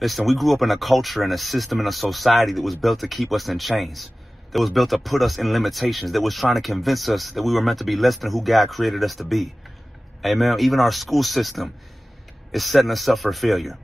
Listen, we grew up in a culture and a system and a society that was built to keep us in chains, that was built to put us in limitations, that was trying to convince us that we were meant to be less than who God created us to be. Amen. Even our school system is setting us up for failure.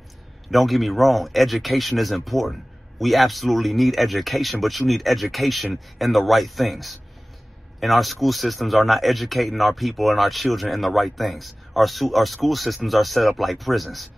Don't get me wrong, education is important. We absolutely need education, but you need education in the right things. And our school systems are not educating our people and our children in the right things. Our, our school systems are set up like prisons.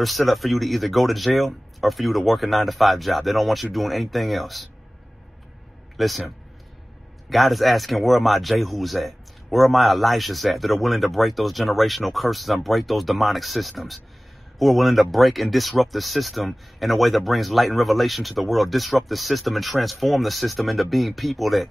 They're set up for you to either go to jail or for you to work a nine to five job. They don't want you doing anything else. Listen, God is asking, where are my Jehus at? Where are my Elijahs at that are willing to break those generational curses and break those demonic systems? Who are willing to break and disrupt the system in a way that brings light and revelation to the world, disrupt the system and transform the system into being people that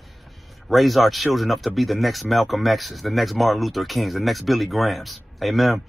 raise our children up to be the next Malcolm X's, the next Martin Luther Kings, the next Billy Grahams. Amen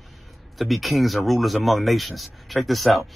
to be kings and rulers among nations. Check this out.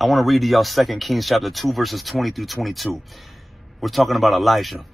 I want to read to y'all 2 Kings chapter 2, verses 20 through 22. We're talking about Elijah.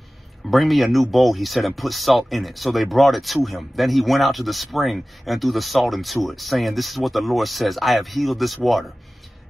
Bring me a new bowl, he said, and put salt in it. So they brought it to him. Then he went out to the spring and threw the salt into it, saying, This is what the Lord says, I have healed this water.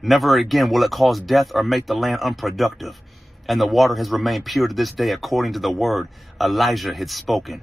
Never again will it cause death or make the land unproductive. And the water has remained pure to this day according to the word Elijah had spoken.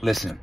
Listen.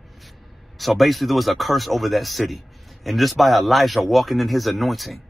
So basically there was a curse over that city. And just by Elijah walking in his anointing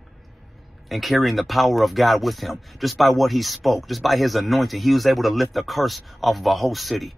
and carrying the power of God with him, just by what he spoke, just by his anointing, he was able to lift the curse off of a whole city.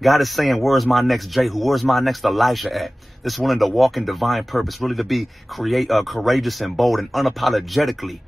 God is saying, where's my next Jehu? Where's my next Elijah at? That's willing to walk in divine purpose, really to be create, uh, courageous and bold and unapologetically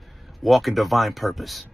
walk in divine purpose.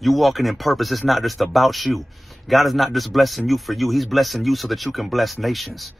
You walking in purpose, it's not just about you. God is not just blessing you for you. He's blessing you so that you can bless nations.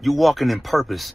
You walking in purpose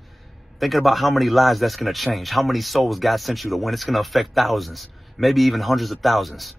Thinking about how many lives that's going to change, how many souls God sent you to win. It's going to affect thousands, maybe even hundreds of thousands.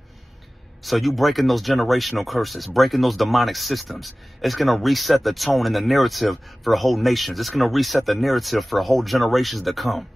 So you breaking those generational curses, breaking those demonic systems, it's going to reset the tone and the narrative for whole nations. It's going to reset the narrative for whole generations to come.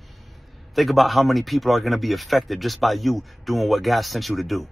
Think about how many people are going to be affected just by you doing what God sent you to do.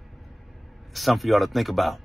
It's something for y'all to think about.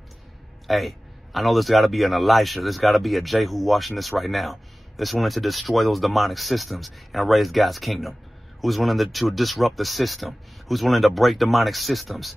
Hey, I know there's got to be an Elisha. There's got to be a Jehu watching this right now that's willing to destroy those demonic systems and raise God's kingdom, who's willing to, to disrupt the system, who's willing to break demonic systems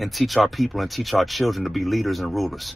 and teach our people and teach our children to be leaders and rulers,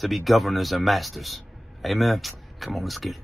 to be governors and masters. Amen. Come on, let's get it.